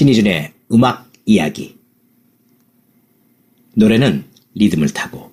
설진이준의 음악 이야기. 노래는 리듬을 타고.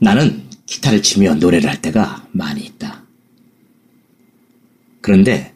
나는 기타를 치며 노래를 할 때가 많이 있다. 그런데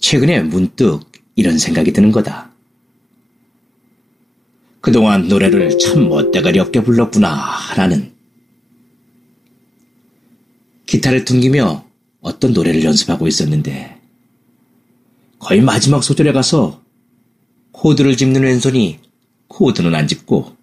최근에 문득 이런 생각이 드는 거다. 그동안 노래를 참 멋대가리 없게 불렀구나, 라는. 기타를 퉁기며 어떤 노래를 연습하고 있었는데, 거의 마지막 소절에 가서 코드를 짚는 왼손이 코드는 안 짚고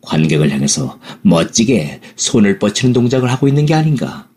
관객을 향해서 멋지게 손을 뻗치는 동작을 하고 있는 게 아닌가.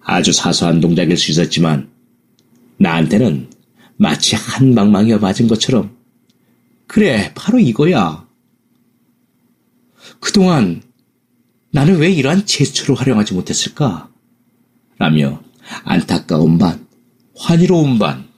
아주 사소한 동작일 수 있었지만 나한테는 마치 한 방망이가 맞은 것처럼 그래 바로 이거야. 그동안 나는 왜 이러한 제스처를 활용하지 못했을까? 라며 안타까운 반, 환희로운 반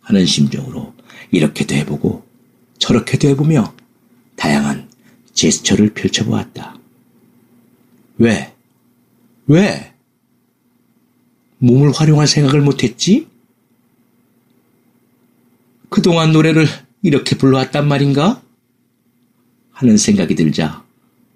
하는 심정으로 이렇게도 해보고 저렇게도 해보며 다양한 제스처를 펼쳐보았다. 왜? 왜? 몸을 활용할 생각을 못했지? 그동안 노래를 이렇게 불러왔단 말인가? 하는 생각이 들자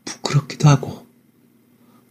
부끄럽기도 하고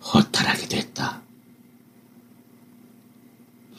허탈하기도 했다.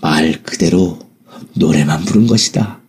말 그대로 노래만 부른 것이다.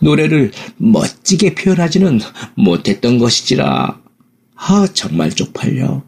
노래를 멋지게 표현하지는 못했던 것이지라. 아, 정말 쪽팔려.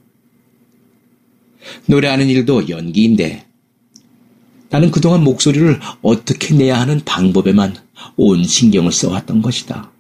노래하는 일도 연기인데 나는 그동안 목소리를 어떻게 내야 하는 방법에만 온 신경을 써왔던 것이다.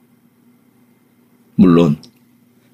물론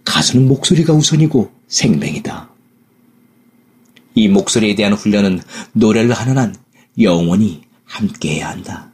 가수는 목소리가 우선이고 생명이다. 이 목소리에 대한 훈련은 노래를 하는 한 영원히 함께해야 한다.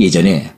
예전에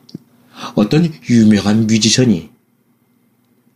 어떤 유명한 뮤지션이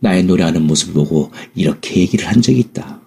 나의 노래하는 모습을 보고 이렇게 얘기를 한 적이 있다.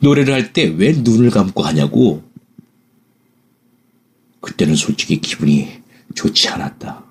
노래를 할 때 왜 눈을 감고 하냐고. 그때는 솔직히 기분이 좋지 않았다.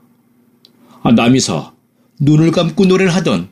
아, 남이서 눈을 감고 노래를 하던,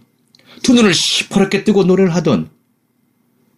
두 눈을 시퍼렇게 뜨고 노래를 하던,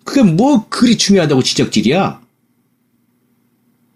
그게 뭐 그리 중요하다고 지적질이야?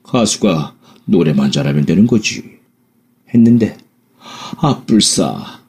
가수가 노래만 잘하면 되는 거지. 했는데, 아, 불사.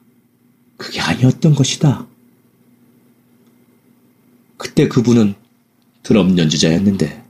그게 아니었던 것이다. 그때 그분은 드럼 연주자였는데,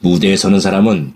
무대에 서는 사람은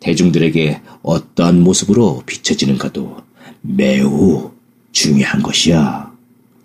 대중들에게 어떠한 모습으로 비춰지는가도 매우 중요한 것이야.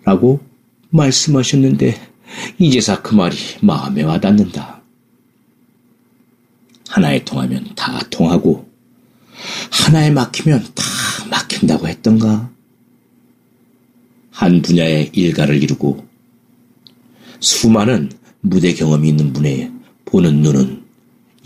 라고 말씀하셨는데, 이제사 그 말이 마음에 와닿는다. 하나에 통하면 다 통하고, 하나에 막히면 다 막힌다고 했던가? 한 분야의 일가를 이루고, 수많은 무대 경험이 있는 분의 보는 눈은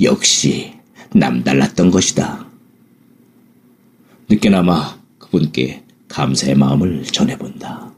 역시 남달랐던 것이다. 늦게나마 그분께 감사의 마음을 전해본다.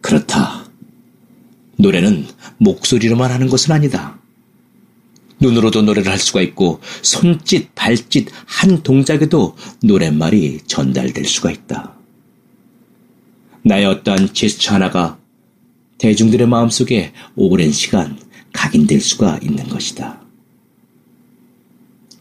그렇다. 노래는 목소리로만 하는 것은 아니다. 눈으로도 노래를 할 수가 있고 손짓, 발짓 한 동작에도 노랫말이 전달될 수가 있다. 나의 어떠한 제스처 하나가 대중들의 마음속에 오랜 시간 각인될 수가 있는 것이다.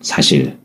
사실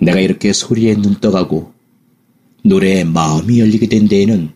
내가 이렇게 소리에 눈떠가고 노래에 마음이 열리게 된 데에는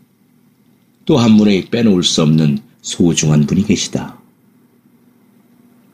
또 한 분의 빼놓을 수 없는 소중한 분이 계시다.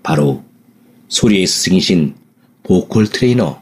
바로 소리의 스승이신 보컬 트레이너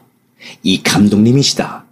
이 감독님이시다.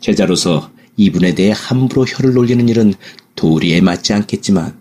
제자로서 이분에 대해 함부로 혀를 놀리는 일은 도리에 맞지 않겠지만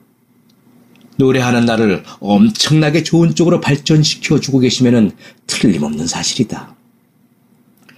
노래하는 나를 엄청나게 좋은 쪽으로 발전시켜 주고 계시면은 틀림없는 사실이다.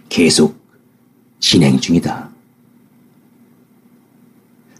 계속 진행 중이다.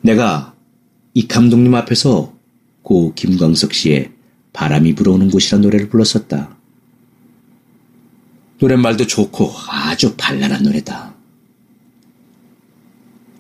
내가 이 감독님 앞에서 고 김광석 씨의 바람이 불어오는 곳이란 노래를 불렀었다. 노랫말도 좋고 아주 발랄한 노래다.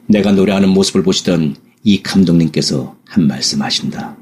내가 노래하는 모습을 보시던 이 감독님께서 한 말씀 하신다.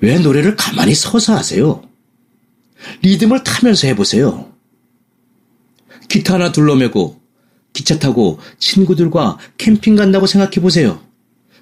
왜 노래를 가만히 서서 하세요? 리듬을 타면서 해보세요. 기타 하나 둘러매고 기차 타고 친구들과 캠핑 간다고 생각해 보세요.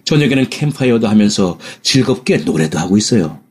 저녁에는 캠파이어도 하면서 즐겁게 노래도 하고 있어요.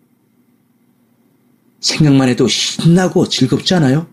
생각만 해도 신나고 즐겁지 않아요?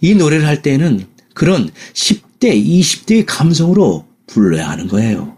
이 노래를 할 때에는 그런 10대, 20대의 감성으로 불러야 하는 거예요.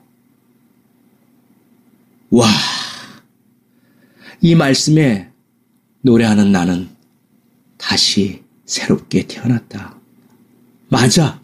와, 이 말씀에 노래하는 나는 다시 새롭게 태어났다. 맞아.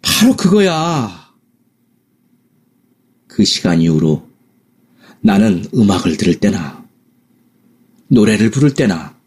바로 그거야. 그 시간 이후로 나는 음악을 들을 때나 노래를 부를 때나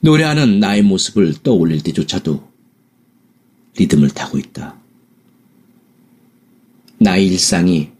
노래하는 나의 모습을 떠올릴 때조차도 리듬을 타고 있다. 나의 일상이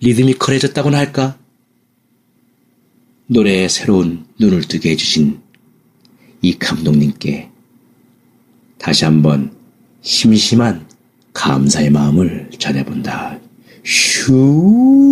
리드미컬해졌다고나 할까? 노래에 새로운 눈을 뜨게 해주신 이 감독님께 다시 한번 심심한 감사의 마음을 전해본다. Shoo.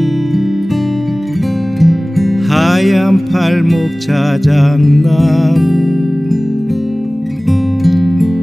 자작나무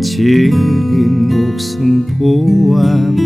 질긴 목숨 보았네.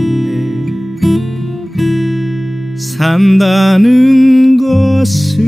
산다는 것은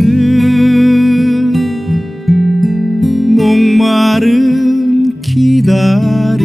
목마른 기다리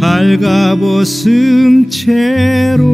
발가벗은 채로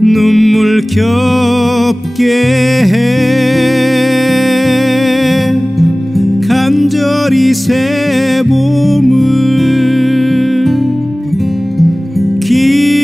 눈물 해. 간절히 새 봄을 기다림을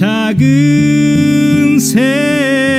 작은 새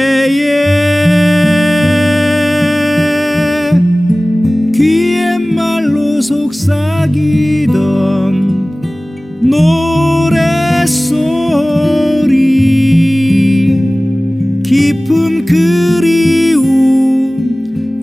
그리움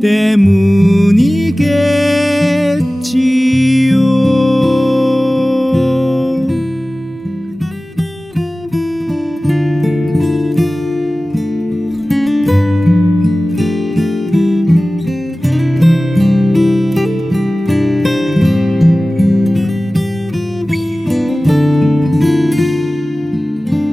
때문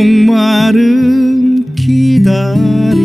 목마른 기다리.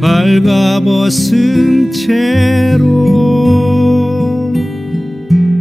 발가벗은 채로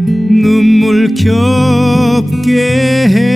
눈물 겹게 해.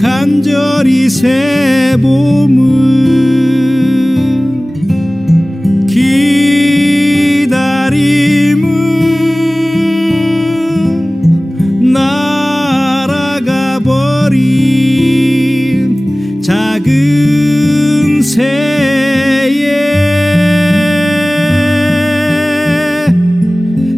간절히 새 봄을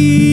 속